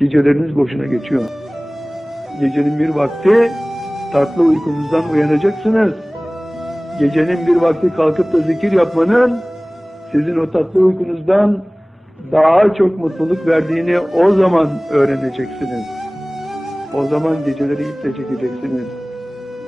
Geceleriniz boşuna geçiyor. Gecenin bir vakti tatlı uykunuzdan uyanacaksınız. Gecenin bir vakti kalkıp da zikir yapmanın sizin o tatlı uykunuzdan daha çok mutluluk verdiğini o zaman öğreneceksiniz. O zaman geceleri iple çekeceksiniz.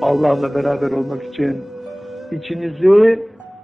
Allah'la beraber olmak için içinizi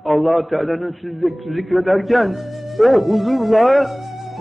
allah Teala'nın sizle zikrederken o huzurla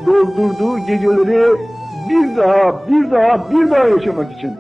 doldurduğu geceleri bir daha, bir daha, bir daha yaşamak için.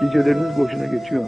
Geceleriniz boşuna geçiyor.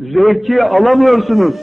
Zevki alamıyorsunuz.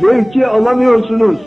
Zevki alamıyorsunuz.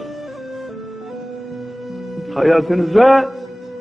Hayatınıza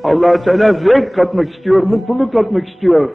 allah Teala zevk katmak istiyor, mutluluk katmak istiyor.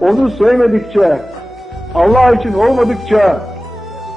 Onu sevmedikçe, Allah için olmadıkça,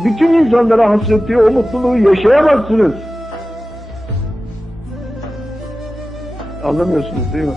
bütün insanlara hasrettiği o mutluluğu yaşayamazsınız. Anlamıyorsunuz değil mi?